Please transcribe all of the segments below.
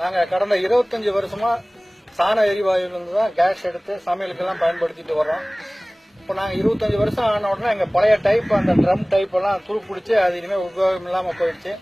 நாங்க கடந்த இருபத்தஞ்சு வருஷமா சாண எரிவாயுலேருந்து தான் கேஸ் எடுத்து சமையலுக்கெல்லாம் பயன்படுத்திட்டு வரோம் இப்போ நாங்கள் இருபத்தஞ்சி வருஷம் ஆன உடனே எங்கள் பழைய டைப் அந்த ட்ரம் டைப் எல்லாம் துருப்பிடிச்சு அது இனிமேல் உபயோகம் இல்லாமல் போயிடுச்சு.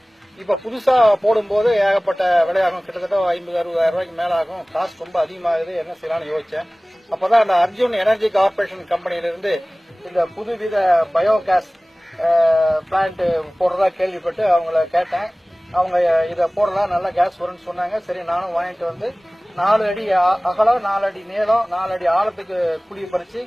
இப்போ புதுசாக போடும்போது ஏகப்பட்ட விலையாகும். கிட்டத்தட்ட ஐம்பது அறுபதாயிரம் ரூபாய்க்கு மேலே ஆகும் காஸ்ட் ரொம்ப அதிகமாகுது. என்ன செய்யலாம்னு அப்போ தான் அந்த அர்ஜுன் எனர்ஜி கார்பரேஷன் கம்பெனியிலிருந்து இந்த புதுவித பயோகேஸ் பிளான்ட் போடுறதா கேள்விப்பட்டு அவங்கள கேட்டேன். அவங்க இதை போடலாம் நல்லா கேஸ் வரும்னு சொன்னாங்க. சரி நானும் வாங்கிட்டு வந்து நாலு அடி அகலம் நாலு அடி நீளம் நாலு அடி ஆழத்துக்கு குழி பறிச்சு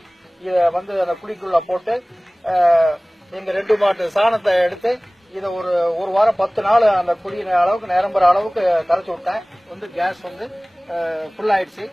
இதை வந்து அந்த குழிக்குள்ள போட்டு எங்க ரெண்டு மாட்டு சாணத்தை எடுத்து இதை ஒரு ஒரு வாரம் பத்து நாள் அந்த குழி அளவுக்கு நிரம்புற அளவுக்கு கரைச்சி விட்டேன். வந்து கேஸ் வந்து ஃபுல் ஆயிடுச்சு.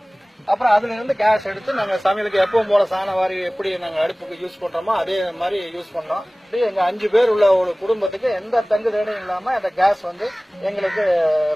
அப்புறம் அதுல இருந்து கேஸ் எடுத்து நாங்க சமையலுக்கு எப்பவும் போல சாண வாரி எப்படி நாங்க அடுப்புக்கு யூஸ் பண்றோமோ அதே மாதிரி யூஸ் பண்ணோம் இப்படி எங்க அஞ்சு பேர் உள்ள ஒரு குடும்பத்துக்கு எந்த தங்கு தேடும் இல்லாம அந்த கேஸ் வந்து எங்களுக்கு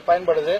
பயன்படுது.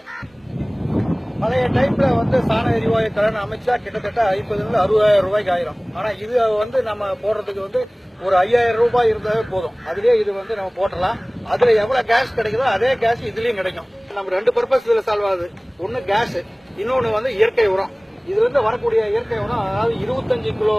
பழைய டைப்ல வந்து சாண எரிவாயு கலன் அமைச்சா கிட்டத்தட்ட ஐம்பதுல இருந்து அறுபதாயிரம் ரூபாய்க்கு ஆயிரும். ஆனா இது வந்து நம்ம போடுறதுக்கு வந்து ஒரு ஐயாயிரம் ரூபாய் இருந்தாவே போதும். அதுலயே இது வந்து நம்ம போட்டலாம். அதுல எவ்வளவு கேஸ் கிடைக்குதோ அதே கேஸ் இதுலயும் கிடைக்கும். நம்ம ரெண்டு பர்பஸ் இதுல சால்வ் ஆகுது. ஒன்னு கேஸ் இன்னொன்னு வந்து இயற்கை உரம். இதுல இருந்து வரக்கூடிய இயற்கை உரம் அதாவது இருபத்தஞ்சு கிலோ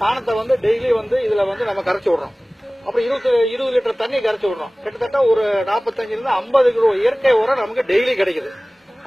சாணத்தை வந்து டெய்லி வந்து இதுல வந்து நம்ம கரைச்சி விடுறோம். அப்புறம் இருபது இருபது லிட்டர் தண்ணி கரைச்சி விடுறோம். கிட்டத்தட்ட ஒரு நாற்பத்தஞ்சுல இருந்து ஐம்பது கிலோ இயற்கை உரம் நமக்கு டெய்லி கிடைக்குது.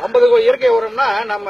ஐம்பது கிலோ இயற்கை உரம்னா நம்ம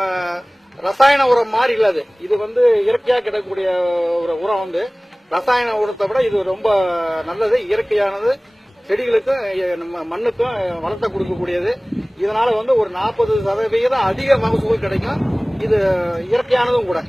ரசாயன உரம் மாதிரி இல்லாது இது வந்து இயற்கையா கிடைக்கக்கூடிய ஒரு உரம் வந்து. ரசாயன உரத்தை விட இது ரொம்ப நல்லது இயற்கையானது. செடிகளுக்கும் நம்ம மண்ணுக்கும் வளர்த்த கொடுக்கக்கூடியது. இதனால வந்து ஒரு நாற்பது சதவீதம் அதிக மகசூல் கிடைக்கும். இது இயற்கையானதும் கூட.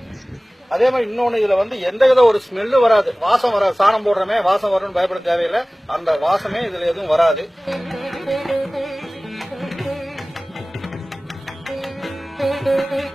அதே மாதிரி இன்னொன்னு இதுல வந்து எந்த வித ஒரு ஸ்மெல்லும் வராது. வாசம் வராது. சாணம் போடுறமே வாசம் வரும்னு பயப்பட தேவையில்லை. அந்த வாசமே இதுல எதுவும் வராது. அங்க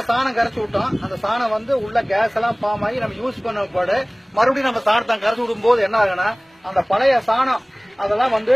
உள்ள சாணம் கரைச்சி விட்டோம். அந்த சாணம் வந்து உள்ள கேஸ் எல்லாம் ஃபார்ம் ஆகி நம்ம யூஸ் பண்ண போது மறுபடியும் நம்ம சாணத்தை கரைச்சி விடும் போது என்ன ஆகுனா அந்த பழைய சாணம் அதெல்லாம் வந்து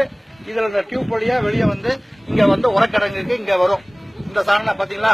இதுல இந்த டியூப் வழியா வெளியே வந்து இங்க வந்து உரக்கடங்குக்கு இங்க வரும். இந்த சாணம் பாத்தீங்களா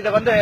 இத வந்து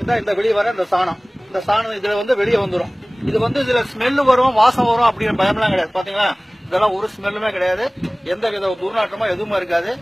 இதான் இந்த வெளியே வர இந்த சாணம். இந்த சாணம் இதுல வந்து வெளியே வந்துடும் இது வந்து இதுல ஸ்மெல் வரும் வாசம் வரும் அப்படிங்கிற பயம்லாம் கிடையாது. பாத்தீங்களா இதெல்லாம் ஒரு ஸ்மெல்லுமே கிடையாது. எந்த வித துர்நாற்றமோ எதுவுமே இருக்காது.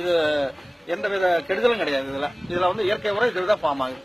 இது எந்த வித கெடுதலும் கிடையாது இதுல. இதுல வந்து இயற்கை உரம் இதுல தான் ஃபார்ம் ஆகுது.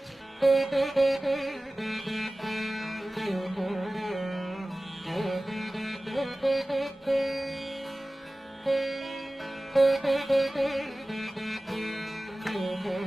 Mm-hmm.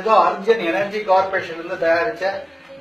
ஏதோ அர்ஜன் எனர்ஜி கார்பரேஷன் இருந்து தயாரிச்ச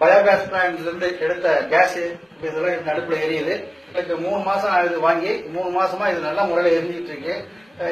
பயோகேஸ் பிளான்ட்ல இருந்து எடுத்த கேஸ் இதெல்லாம் இந்த அடுப்புல எரியுது. எனக்கு மூணு மாசம் இது வாங்கி. மூணு மாசமா இது நல்ல முறையில எரிஞ்சிட்டு இருக்கு.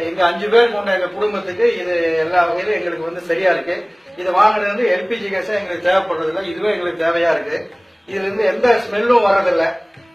எங்க அஞ்சு பேர் கொண்ட எங்க குடும்பத்துக்கு இது எல்லா வகையிலும் எங்களுக்கு வந்து சரியா இருக்கு. இது வாங்குறது வந்து எல்பிஜி கேஸா எங்களுக்கு தேவைப்படுறது இல்லை இதுவே எங்களுக்கு தேவையா இருக்கு. இதுல இருந்து எந்த ஸ்மெல்லும் வர்றதில்லை.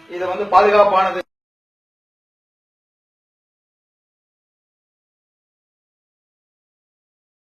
இது வந்து பாதுகாப்பானது.